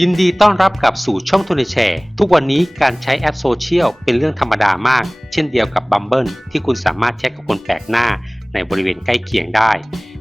ยินดีต้อนรับกลับสู่ช่องทุนแชร์ ทุกวันนี้การใช้แอปโซเชียลเป็นเรื่องธรรมดามาก เช่นเดียวกับ Bumble ที่คุณสามารถแชทกับคนแปลกหน้าในบริเวณใกล้เคียงได้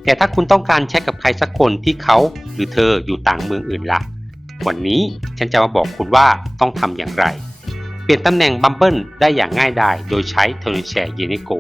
แต่ถ้าคุณต้องการแชทกับใครสักคนที่เขาหรือเธออยู่ต่างเมืองอื่นละ่ะ วันนี้ฉันจะมาบอกคุณว่าต้องทำอย่างไร เปลี่ยนตำแหน่ง Bumble ได้อย่างง่ายดายโดยใช้ t o n i Share y e n i g o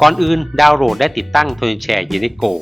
ก่อนอื่นดาวน์โหลดและติดตั้ง t o n i Share y e n i g o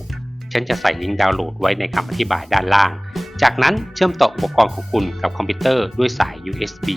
ฉันจะใส่ลิงก์ดาวน์โหลดไว้ในคำอธิบายด้านล่าง จากนั้นเชื่อมต่ออุปกรณ์ของคุณกับคอมพิวเตอร์ด้วยสาย USB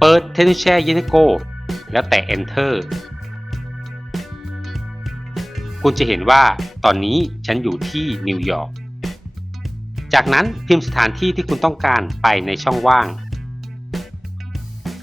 เปิด t e n s h a r e y e n i g o แล้วแตะ Enter คุณจะเห็นว่าตอนนี้ฉันอยู่ที่นิวยอร์ก จากนั้นพิมพ์สถานที่ที่คุณต้องการไปในช่องว่าง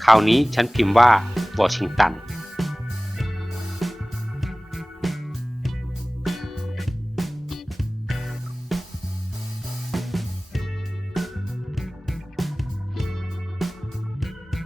คราวนี้ฉันพิมพ์ว่า วอชิงตัน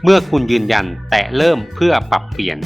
เมื่อคุณยืนยันแตะเริ่มเพื่อปรับเปลี่ยน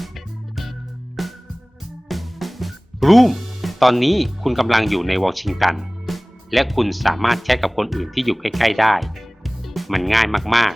รูมตอนนี้คุณกำลังอยู่ในวอชิงตัน และคุณสามารถแชทกับคนอื่นที่อยู่ใกล้ ๆ ได้ มันง่ายมาก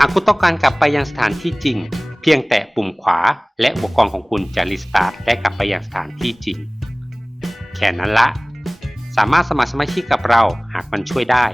หากคุณต้องการกลับไปยังสถานที่จริง เพียงแตะปุ่มขวา และอุปกรณ์ของคุณจะรีสตาร์ทและกลับไปยังสถานที่จริง แค่นั้นละ สามารถสมัครสมาชิกกับเราหากมันช่วยได้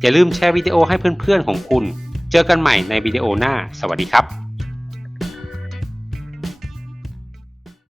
อย่าลืมแชร์วิดีโอให้เพื่อนๆของคุณ เจอกันใหม่ในวิดีโอหน้า สวัสดีครับ